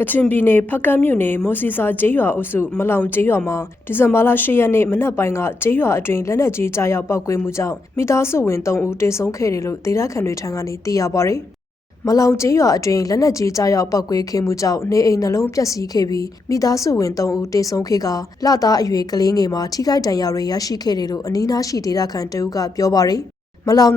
ကချင်ပြည်နယ်ဖကတ်မြို့နယ်မော်စီစာကျေးရွာအုပ်စုမလောင်ကျေးရွာမှာဒီဇင်ဘာလ10ရက်နေ့မနက်ပိုင်းကကျေးရွာအတွင်းလက်နက်ကြီးကြားရောက်ပောက်ကွဲမှုကြောင့်မိသားစုဝင်3ဦးတေဆုံးခဲ့တယ်လို့ဒေသခံတွေထံကနေသိရပါဗျ။မလောင်ကျေးရွာအတွင်းလက်နက်ကြီးကြားရောက်ပောက်ကွဲခဲ့မှုကြောင့်နေအိမ်နှလုံးပျက်စီးခဲ့ပြီးမိသားစုဝင်3ဦးတေဆုံးခဲ့ကလသားအရွယ်ကလေးငယ်မှာထိခိုက်ဒဏ်ရာတွေရရှိခဲ့တယ်လို့အနီးနားရှိဒေသခံတအုပ်ကပြောပါရယ် မလောင်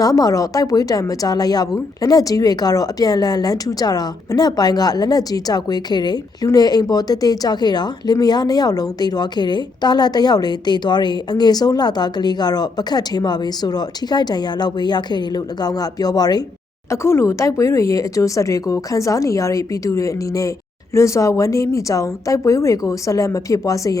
နားမှာတော့တိုက်ပွဲတံမကြားလိုက်ရဘူးလက်နက်ကြီးတွေကတော့အပြန်အလှန်လမ်းထူးကြတာမနက်ပိုင်းကလက်နက်ကြီးကြောက်ကွေးခဲ့တယ်လူနေအိမ်ပေါ်တက်တက်ကြခဲ့တာလင်မယားနှစ်ယောက်လုံးတေသွားခဲ့တယ်တားလက်တစ်ယောက်လည်းတေသွားတယ်အငယ်ဆုံးလှသားကလေးကတော့ပကတ်ထင်းမှာပဲဆိုတော့ထိခိုက်ဒဏ်ရာလောက်ပဲရခဲ့တယ်လို့၎င်းကပြောပါရယ်အခုလိုတိုက်ပွဲတွေရဲ့အကျိုးဆက်တွေကိုခန်းစားနေရတဲ့ပြည်သူတွေအနေနဲ့လွန်စွာဝမ်းနည်းမိကြောင်းတိုက်ပွဲတွေကိုဆက်လက်မဖြစ်ပွားစေရ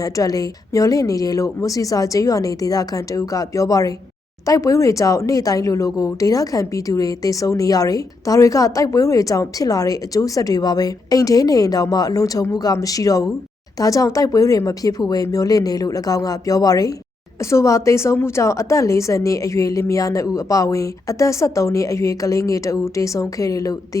န်အတွက်လည်းမျှော်လင့်နေတယ်လို့မွစီစာကျေးရွာနေဒေသခံတအုပ်ကပြောပါရယ် တိုက်ပွဲတွေကြောင့်နေ့တိုင်းလိုလိုကိုဒေသခံပြည်သူတွေတေဆုံးနေရတယ်။ဒါတွေကတိုက်ပွဲတွေကြောင့်ဖြစ်လာတဲ့အကျိုးဆက်တွေပါပဲ။အိမ်ထဲနေရင်တောင်မှလုံခြုံမှုကမရှိတော့ဘူး။ဒါကြောင့်တိုက်ပွဲတွေမဖြစ်ဖို့ပဲမျှော်လင့်နေလို့၎င်းကပြောပါရယ်။အဆိုပါတေဆုံးမှုကြောင့်အသက်40နှစ်အရွယ်လင်မယား2ဦးအပါအဝင်အသက်73နှစ်အရွယ်ကလေးငယ်2ဦးတေဆုံးခဲ့တယ်လို့သိ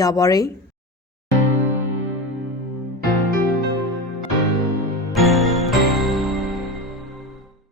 ရပါရယ်။